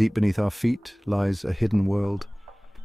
deep beneath our feet lies a hidden world.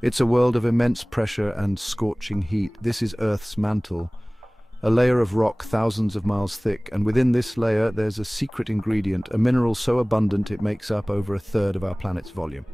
It's a world of immense pressure and scorching heat. This is Earth's mantle, a layer of rock thousands of miles thick, and within this layer there's a secret ingredient, a mineral so abundant it makes up over a third of our planet's volume.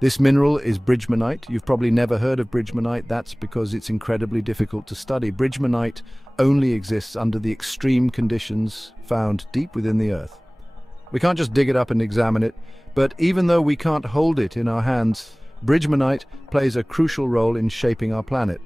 This mineral is bridgmanite. You've probably never heard of bridgmanite. That's because it's incredibly difficult to study. Bridgmanite only exists under the extreme conditions found deep within the Earth. We can't just dig it up and examine it, but even though we can't hold it in our hands, bridgmanite plays a crucial role in shaping our planet.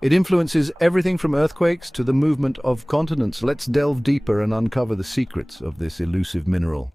It influences everything from earthquakes to the movement of continents. Let's delve deeper and uncover the secrets of this elusive mineral.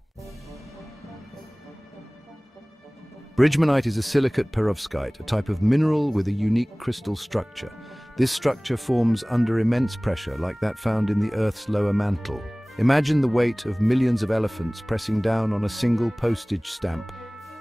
Bridgmanite is a silicate perovskite, a type of mineral with a unique crystal structure. This structure forms under immense pressure, like that found in the Earth's lower mantle. Imagine the weight of millions of elephants pressing down on a single postage stamp.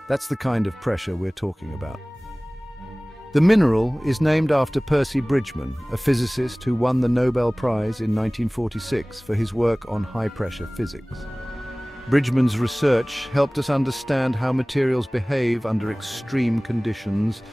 That's the kind of pressure we're talking about. The mineral is named after Percy Bridgman, a physicist who won the Nobel Prize in 1946 for his work on high-pressure physics. Bridgman's research helped us understand how materials behave under extreme conditions,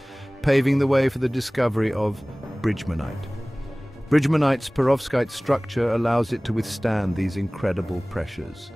paving the way for the discovery of Bridgmanite. Bridgmanite's perovskite structure allows it to withstand these incredible pressures.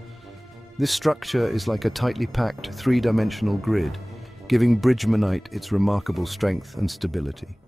This structure is like a tightly packed three-dimensional grid, giving Bridgmanite its remarkable strength and stability.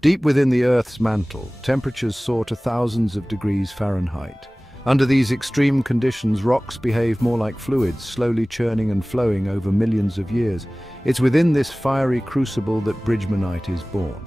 Deep within the Earth's mantle, temperatures soar to thousands of degrees Fahrenheit. Under these extreme conditions, rocks behave more like fluids, slowly churning and flowing over millions of years. It's within this fiery crucible that Bridgmanite is born.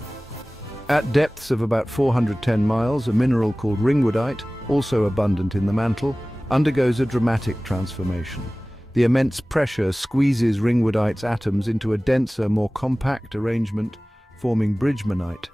At depths of about 410 miles, a mineral called ringwoodite, also abundant in the mantle, undergoes a dramatic transformation. The immense pressure squeezes ringwoodite's atoms into a denser, more compact arrangement, forming bridgmanite.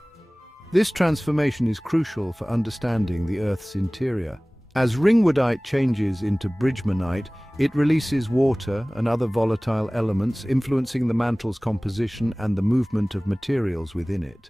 This transformation is crucial for understanding the Earth's interior. As ringwoodite changes into bridgmanite, it releases water and other volatile elements, influencing the mantle's composition and the movement of materials within it.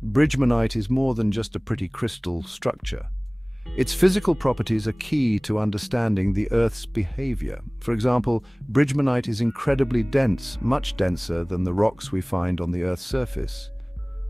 Bridgmanite is more than just a pretty crystal structure. Its physical properties are key to understanding the Earth's behavior. For example, bridgmanite is incredibly dense, much denser than the rocks we find on the Earth's surface.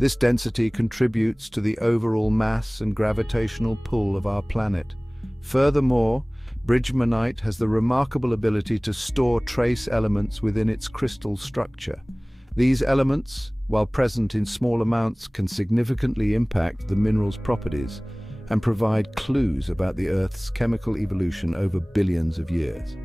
This density contributes to the overall mass and gravitational pull of our planet. Furthermore, bridgmanite has the remarkable ability to store trace elements within its crystal structure. These elements, while present in small amounts, can significantly impact the mineral's properties, and provide clues about the Earth's chemical evolution over billions of years.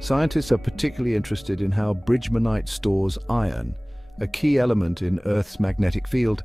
Scientists are particularly interested in how bridgmanite stores iron, a key element in Earth's magnetic field.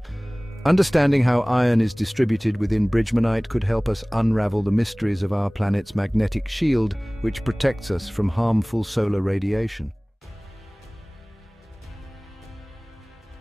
Understanding how iron is distributed within bridgmanite could help us unravel the mysteries of our planet's magnetic shield, which protects us from harmful solar radiation.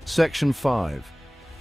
Section 5.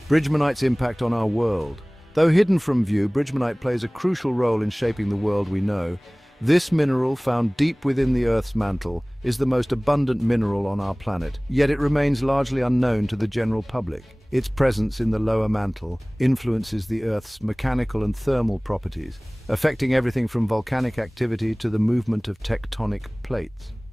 Bridgmanite's impact on our world. Though hidden from view, bridgmanite plays a crucial role in shaping the world we know. This mineral, found deep within the Earth's mantle, is the most abundant mineral on our planet, yet it remains largely unknown to the general public. Its presence in the lower mantle influences the Earth's mechanical and thermal properties, affecting everything from volcanic activity to the movement of tectonic plates.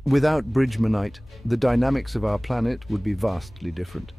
Without bridgmanite, the dynamics of our planet would be vastly different,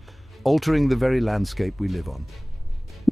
altering the very landscape we live on.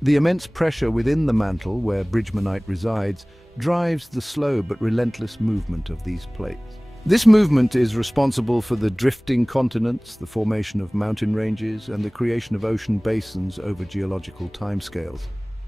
The immense pressure within the mantle where bridgmanite resides drives the slow but relentless movement of these plates. This movement is responsible for the drifting continents, the formation of mountain ranges, and the creation of ocean basins over geological timescales.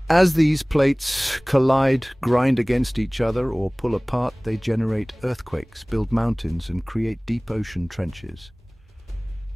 As these plates collide, grind against each other, or pull apart, they generate earthquakes, build mountains, and create deep ocean trenches.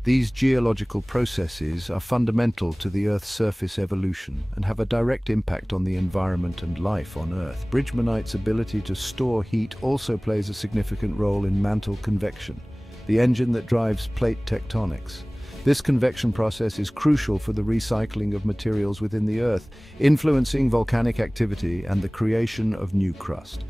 These geological processes are fundamental to the Earth's surface evolution and have a direct impact on the environment and life on Earth. Bridgmanite's ability to store heat also plays a significant role in mantle convection, the engine that drives plate tectonics. This convection process is crucial for the recycling of materials within the Earth, influencing volcanic activity and the creation of new crust.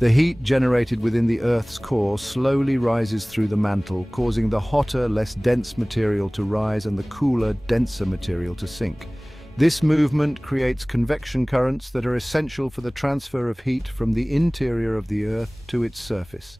The heat generated within the Earth's core slowly rises through the mantle, causing the hotter, less dense material to rise and the cooler, denser material to sink. This movement creates convection currents that are essential for the transfer of heat from the interior of the Earth to its surface.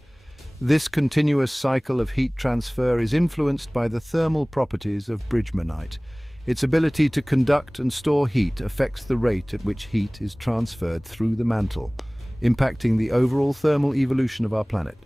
This continuous cycle of heat transfer is influenced by the thermal properties of bridgmanite. Its ability to conduct and store heat affects the rate at which heat is transferred through the mantle, impacting the overall thermal evolution of our planet.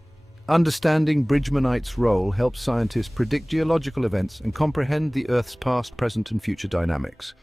Understanding bridgmanite's role helps scientists predict geological events and comprehend the Earth's past, present and future dynamics.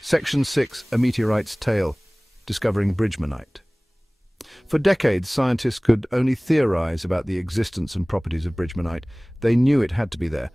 Section 6, A Meteorite's Tale, Discovering Bridgmanite. For decades, scientists could only theorize about the existence and properties of bridgmanite. They knew it had to be there,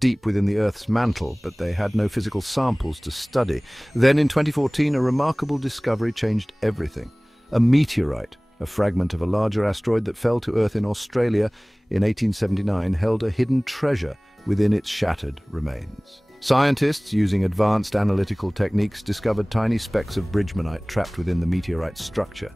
deep within the Earth's mantle, but they had no physical samples to study. Then in 2014, a remarkable discovery changed everything. A meteorite, a fragment of a larger asteroid that fell to Earth in Australia in 1879, held a hidden treasure within its shattered remains. Scientists, using advanced analytical techniques, discovered tiny specks of bridgmanite trapped within the meteorite's structure.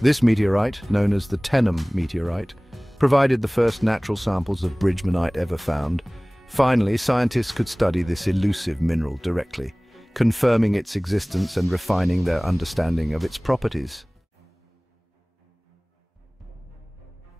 This meteorite, known as the Tenham meteorite, provided the first natural samples of bridgmanite ever found. Finally, scientists could study this elusive mineral directly, confirming its existence and refining their understanding of its properties.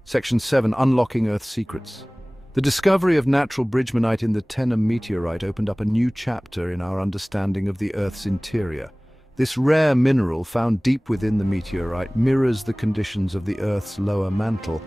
Section 7. Unlocking Earth's Secrets The discovery of natural bridgmanite in the Tenham meteorite opened up a new chapter in our understanding of the Earth's interior. This rare mineral found deep within the meteorite mirrors the conditions of the Earth's lower mantle,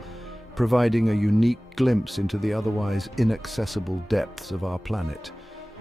providing a unique glimpse into the otherwise inaccessible depths of our planet.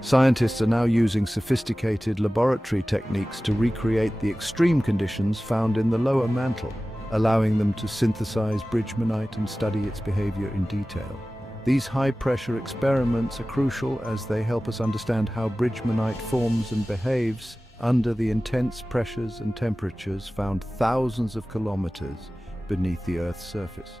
Scientists are now using sophisticated laboratory techniques to recreate the extreme conditions found in the lower mantle, allowing them to synthesize bridgmanite and study its behavior in detail. These high-pressure experiments are crucial as they help us understand how bridgmanite forms and behaves under the intense pressures and temperatures found thousands of kilometers beneath the Earth's surface.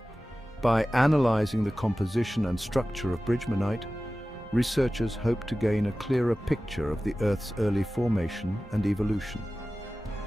By analyzing the composition and structure of bridgmanite, researchers hope to gain a clearer picture of the Earth's early formation and evolution.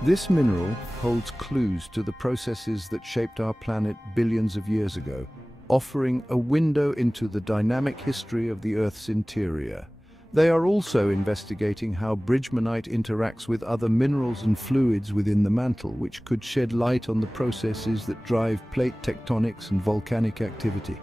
This mineral holds clues to the processes that shaped our planet billions of years ago, offering a window into the dynamic history of the Earth's interior. They are also investigating how bridgmanite interacts with other minerals and fluids within the mantle, which could shed light on the processes that drive plate tectonics and volcanic activity.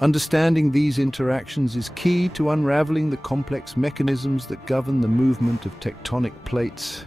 Understanding these interactions is key to unraveling the complex mechanisms that govern the movement of tectonic plates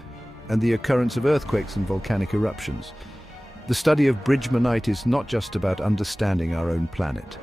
and the occurrence of earthquakes and volcanic eruptions. The study of bridgmanite is not just about understanding our own planet.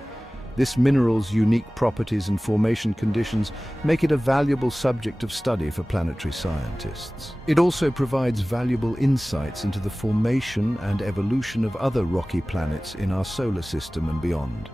This mineral's unique properties and formation conditions make it a valuable subject of study for planetary scientists. It also provides valuable insights into the formation and evolution of other rocky planets in our solar system and beyond.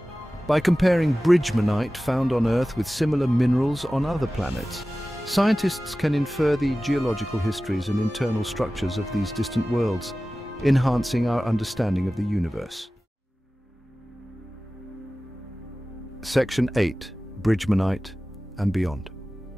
By comparing bridgmanite found on Earth with similar minerals on other planets, scientists can infer the geological histories and internal structures of these distant worlds, enhancing our understanding of the universe. Section 8. Bridgmanite and beyond.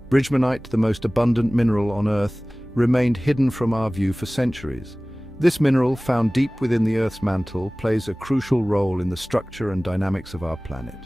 Bridgmanite, the most abundant mineral on Earth, remained hidden from our view for centuries. This mineral, found deep within the Earth's mantle, plays a crucial role in the structure and dynamics of our planet.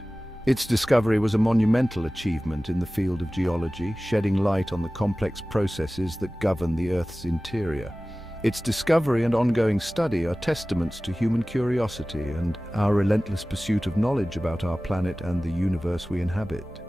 Its discovery was a monumental achievement in the field of geology, shedding light on the complex processes that govern the Earth's interior. Its discovery and ongoing study are testaments to human curiosity and our relentless pursuit of knowledge about our planet and the universe we inhabit.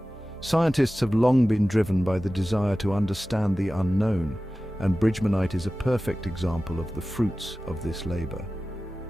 Scientists have long been driven by the desire to understand the unknown, and bridgmanite is a perfect example of the fruits of this labor.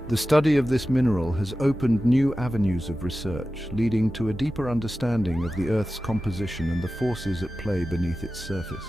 The study of this mineral has opened new avenues of research, leading to a deeper understanding of the Earth's composition and the forces at play beneath its surface.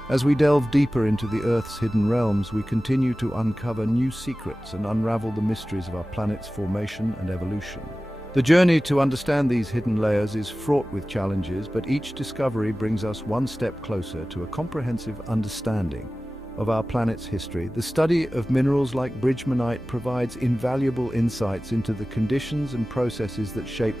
As we delve deeper into the Earth's hidden realms, we continue to uncover new secrets and unravel the mysteries of our planet's formation and evolution. The journey to understand these hidden layers is fraught with challenges, but each discovery brings us one step closer to a comprehensive understanding of our planet's history. The study of minerals like bridgmanite provides invaluable insights into the conditions and processes that shape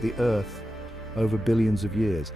the Earth over billions of years.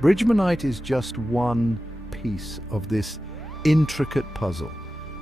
Bridgmanite is just one piece of this intricate puzzle.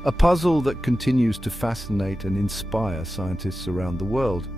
A puzzle that continues to fascinate and inspire scientists around the world.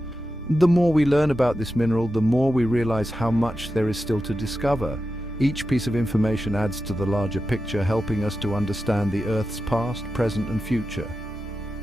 The more we learn about this mineral, the more we realize how much there is still to discover. Each piece of information adds to the larger picture, helping us to understand the Earth's past, present and future.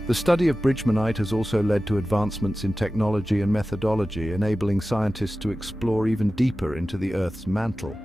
The study of Bridgmanite has also led to advancements in technology and methodology, enabling scientists to explore even deeper into the Earth's mantle.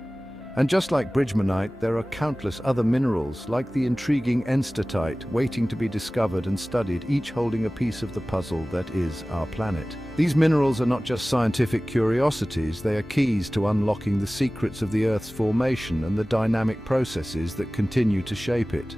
And just like Bridgmanite, there are countless other minerals, like the intriguing enstatite, waiting to be discovered and studied, each holding a piece of the puzzle that is our planet. These minerals are not just scientific curiosities, they are keys to unlocking the secrets of the Earth's formation and the dynamic processes that continue to shape it.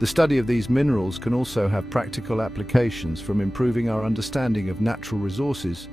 The study of these minerals can also have practical applications from improving our understanding of natural resources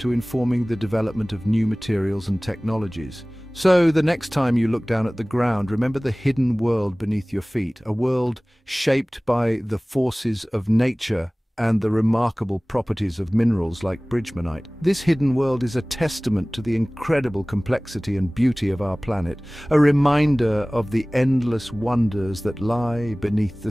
to informing the development of new materials and technologies. So, the next time you look down at the ground, remember the hidden world beneath your feet, a world shaped by the forces of nature and the remarkable properties of minerals like bridgmanite. This hidden world is a testament to the incredible complexity and beauty of our planet, a reminder of the endless wonders that lie beneath the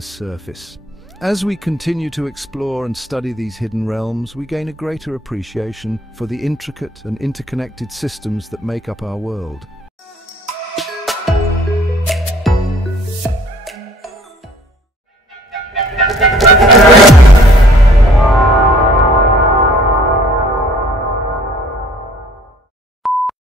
surface. As we continue to explore and study these hidden realms, we gain a greater appreciation for the intricate and interconnected systems that make up our world.